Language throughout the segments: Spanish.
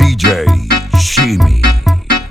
DJ Shimi.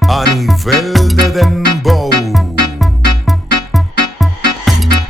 A nivel de Dembow.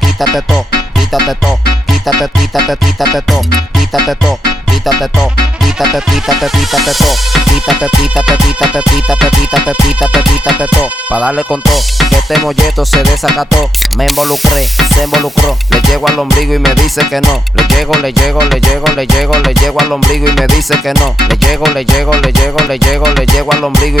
quítate to, quítate to, quítate, quítate, quítate to, quítate to, quítate to, quítate, quítate, quítate to, quítate, quítate, quítate, quítate, quítate, quítate, quítate to, pa darle con to, que este molleto se desacató, me involucré, se involucró, le llego al ombligo y me dice que no, le llego, le llego, le llego, le llego, le llego al ombligo y me dice que no, le llego, le llego, le llego, le llego, le llego al ombligo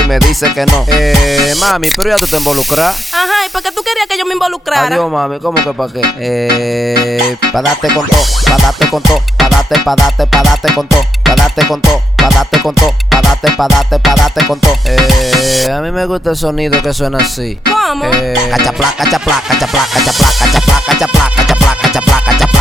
y me dice que no. Eh, mami, pero ya tú te involucras. Ajá, ¿y por qué tú querías que yo me involucrara? Adiós, mami, ¿cómo que pa' qué? Eh, pa' darte con todo, pa' darte con todo, pa' darte, pa' darte, pa' darte con todo, pa' darte con todo, pa' darte con todo, pa' darte, pa' darte, pa' darte con todo. Eh, a mí me gusta el sonido que suena así. ¿Cómo? Eh, cachapla, cachapla, cachapla, cachapla, cachapla, cachapla, cachapla, cachapla, cachapla,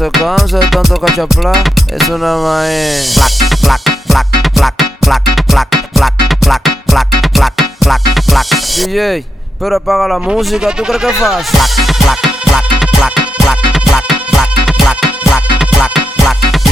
se cansa de tanto cachapla. Eso nada más es. Plac, plac, plac, plac, plac, plac, plac, plac, plac, plac, plac, plac. DJ, pero apaga la música, ¿tú crees que es fácil? Plac, plac, plac, plac, plac, plac,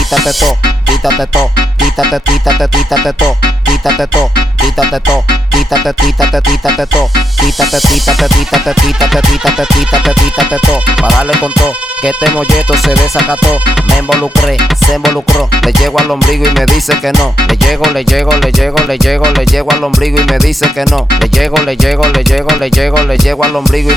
Quítate to, quítate to, quítate, quítate, quítate to, quítate to, quítate to, quítate, quítate, quítate to, quítate, quítate, quítate, quítate, quítate, quítate, quítate to, para darle con to, que este molleto se desacató, me involucré, se involucró, le llego al ombligo y me dice que no, le llego, le llego, le llego, le llego, le llego al ombligo y me dice que no, le llego, le llego, le llego, le llego, le llego al ombligo y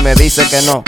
me dice que no.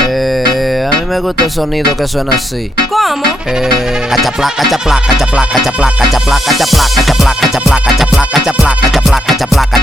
Eh, a mí me gusta el sonido que suena así. ¿Cómo? Eh, cachapla, cachapla, plac, plac, plac, plac, plac, plac, plac, plac, plac, plac, plac, plac, plac, plac, plac,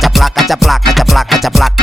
plac.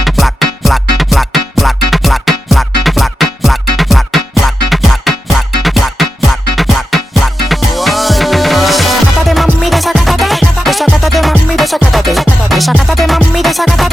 Desacátate, mami, desacátate.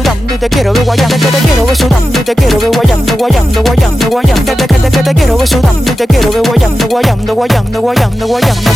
Sudando y te quiero ver guayando. Que te quiero ver sudando y te quiero ver guayando, guayando, guayando, guayando. Que te, que te, que te quiero ver sudando y te quiero ver guayando, guayando, guayando, guayando, guayando.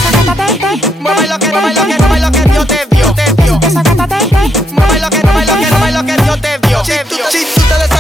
Mueve lo que, mueve lo que, mueve lo que Dios te dio, te dio. Mueve lo que, mueve lo que, mueve lo que Dios te dio, te dio. Si tú te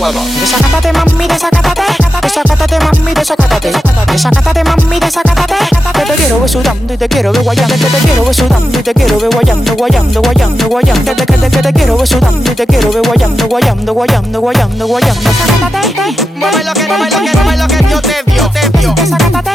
yo dar. Desacátate, mami, desacátate. Desacátate, mami, desacátate. Desacátate, mami, desacátate. Que te quiero ver sudando y te quiero ver guayando. Que te quiero ver sudando y te quiero ver guayando, guayando, guayando, guayando. Que te, que te, que te quiero ver sudando y te quiero ver guayando, guayando, guayando, guayando, guayando. Desacátate. Mueve lo que, mueve lo que, mueve lo que Dios te dio, te dio. Desacátate.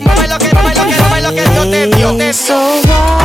Mueve lo que, mueve lo que, mueve lo que Dios te dio, te dio.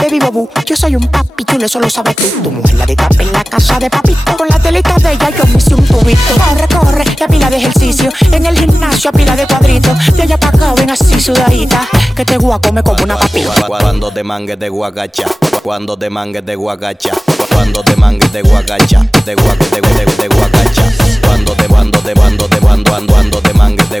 Baby babu, yo soy un papi chulo, eso lo sabes tú. Tu mujer la de tapa en la casa de papito. Con la telita de ella yo me hice un tubito. Corre, corre, que a pila de ejercicio. En el gimnasio a pila de cuadritos. De allá para acá ven así sudadita. Que te a comer como una papita. Cuando te mangues de guagacha, cuando te mangues de guagacha, cuando te mangues de guagacha, de guac de de de guagacha, cuando te cuando te cuando te cuando cuando cuando te mangues de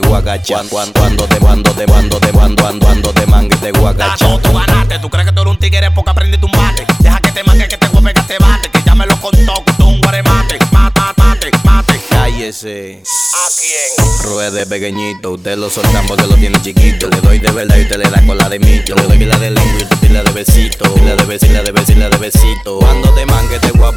guagacha, cuando cuando te cuando te cuando te cuando cuando cuando te mangues de guagacha. Tato, tú ganaste. Tú crees que tú eres un tigre porque aprendiste un mate. Deja que te mangue, que te juegue, que te bate. Que ya me lo contó, que tú un guaremate. Mata, mate, mate. Cállese. ¿A quién? Ruede pequeñito, usted lo soltan porque lo tiene chiquito. Le doy de verdad y usted le da con la de mito. Le doy pila de lengua y usted pila de besito. Pila de besito, pila de besito, pila de besito. Cuando te mangue te voy a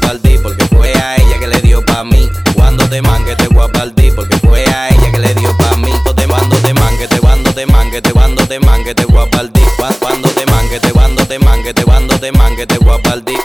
partir porque fue a ella que le dio pa' mí. Cuando te mangue te voy a partir porque fue a ella que le dio pa' mí. Cuando te cuando te mangue te cuando te mangue te cuando te mangue te voy a partir. Cuan- Cuando te mangue te cuando te mangue te cuando te mangue te voy a partir.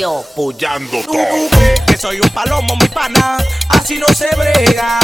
Pullando crees que soy un palomo, mi pana. Así no se brega.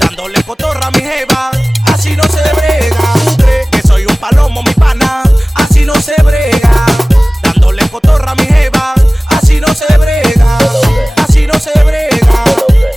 Dándole cotorra a mi jeva. Así no se brega. Que soy un palomo, mi pana. Así no se brega. Dándole cotorra a mi jeva. Así no se brega. Así no se brega.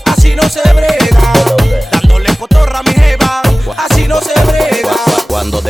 Así no se brega.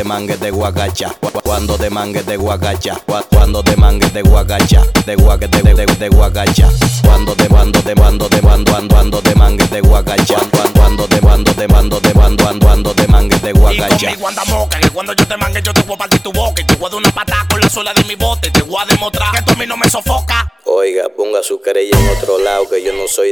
Mangues de guagacha, cu- cuando te mangues de guagacha, cu- cuando te mangues de guagacha, de guaque de, de, de guagacha, cuando te mando, te mando, te mando, cuando, cuando te mangue de guacacha. Cuando, cuando te mando, te mando, te mando, cuando, cuando te mangue de Y guacacha. conmigo anda moca, que cuando yo te mangue yo te voy a partir tu boca. Y te voy a dar una patada con la suela de mi bote. Te voy a demostrar que tú a mí no me sofoca. Oiga, ponga su querella en otro lado, que yo no soy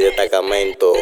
destacamento.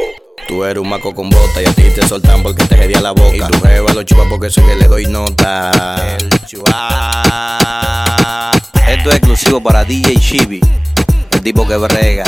Tú eres un maco con bota y a ti te soltan porque te gedía la boca. Y tu jeva lo chupa porque soy que le doy nota. El chua. Esto es exclusivo para DJ Chibi, el tipo que brega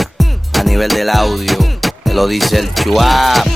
a nivel del audio. Te lo dice el chuape.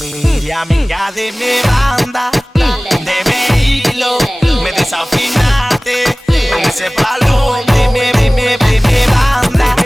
Mire amiga de mi banda, de mi hilo, me desafinaste con ese palo de mi, de mi, de mi banda,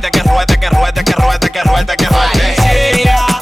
ruede que ruede que ruede que ruede que ruede que ruede,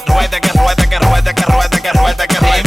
ruede que ruede que ruede que ruede que ruede que ruede.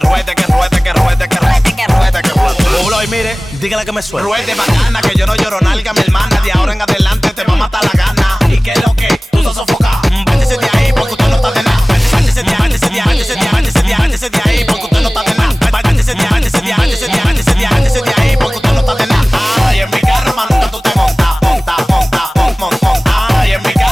Ruede que ruede que ruede que ruede que ruede que ruede. Pueblo, y mire, dígale que me suelte. Ruede bacana, que yo no lloro nalga, mi hermana. De ahora en adelante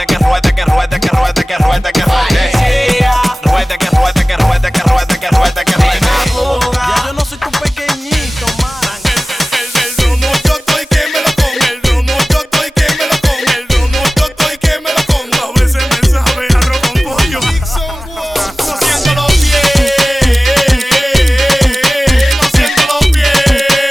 Ruede que ruede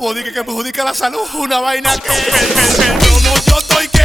bobo, dije que perjudica la salud. Una vaina que. Yo estoy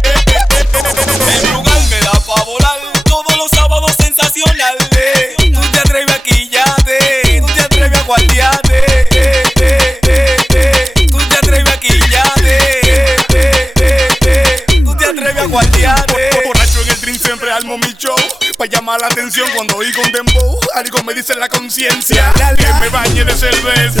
show Pa' llamar la atención cuando oigo un dembow Algo me dice la conciencia Que me bañe de cerveza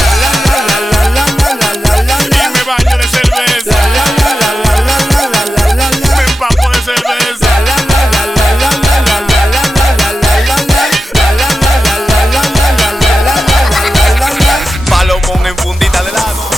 Y me baño de cerveza Me empapo de cerveza Palomón en fundita de lado.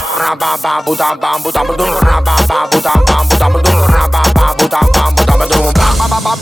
Yo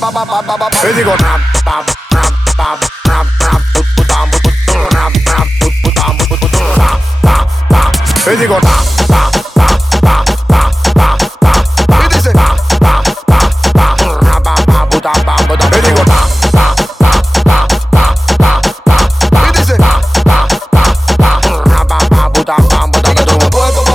digo rap, pap, rap, pap, rap, rap, put, put, put, rap, rap, put, putam, put, put, pa, pa, pa. Yo digo rap, pa, pa, pa, pa, pa, pa, pa. dice pa, pa, pa, pa, rap, pa, pa, putam, pam, putam. Yo digo pa, pa, pa, pa, pa, pa, pa, pa. dice pa, pa, pa, pa,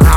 rap,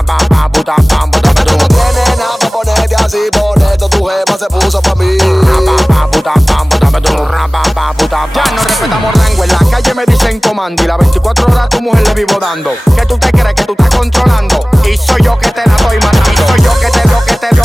me dicen comando Y las 24 horas tu mujer le vivo dando Que tú te crees que tú estás controlando Y soy yo que te la estoy matando Y soy yo que te la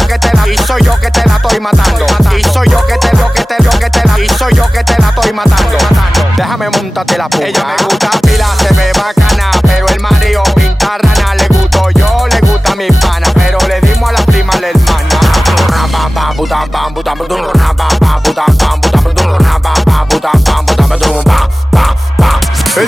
que te la, y yo que te la estoy matando. Y soy yo que te lo que te lo que te la, y yo que te la estoy matando. Déjame montarte la puta. Ella me gusta pila, se ve bacana, pero el marido pinta rana le gustó yo, le gusta mi pana, pero le dimos a la prima la hermana.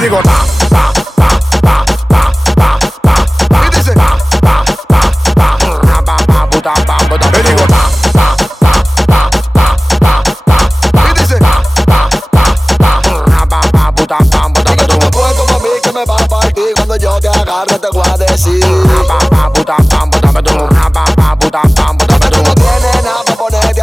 digo pa, pa, pa, pa, pa, pa, pa. Y dice pa, pa, pa, pa, pa, pa, pa, puta, pa, puta. Y digo pa, pa, pa, pa, pa, pa, pa. Y dice pa, pa, pa, pa, pa, pa, puta, pa, puta. Que me coges a mí que me va a partir cuando yo te agarre te voy a decir. Pa, pa, puta, pa, puta, me tú. Pa, pa, puta, pa, puta, me tú. No tienes nada para ponerte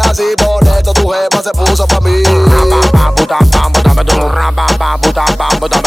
así, por esto tu se puso pa' mí. Pa, pa, puta, pa, puta, me tú. Pa, pa, puta, pa, puta.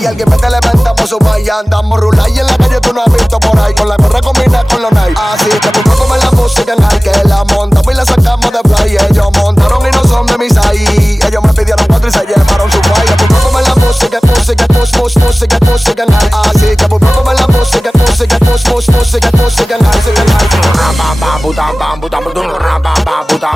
Y alguien me te levantamos su y andamos rula Y en la calle tú no has visto por ahí Con la gorra combina con los night Así que tú no la música en Que la montamos y la sacamos de fly Ellos montaron y no son de mis ahí Ellos me pidieron cuatro y se llevaron su Que tú no la música, música, push, push, música, música en high Así que tú no la música, música, push, push, música, música en high, música en high pa, pa, puta, pa, puta, pa, pa, pa, puta,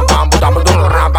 pa,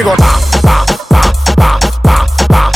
digo pa, pa, pa, pa, pa, pa,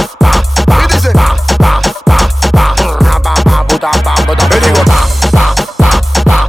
pa, Y dice pa, pa, pa, pa, pa, pa, puta, pa, puta. Y digo pa, pa, pa, pa,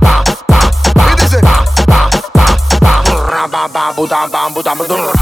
pa, pa, pa, Y dice pa, pa, pa, pa, pa, pa, puta, pa, puta,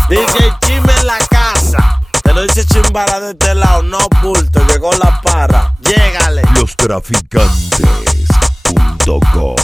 Dice Chime en la casa. Te lo dice Chimbara de este lado, no bulto. Llegó la para. Llégale. Los traficantes.com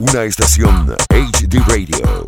una estación HD Radio.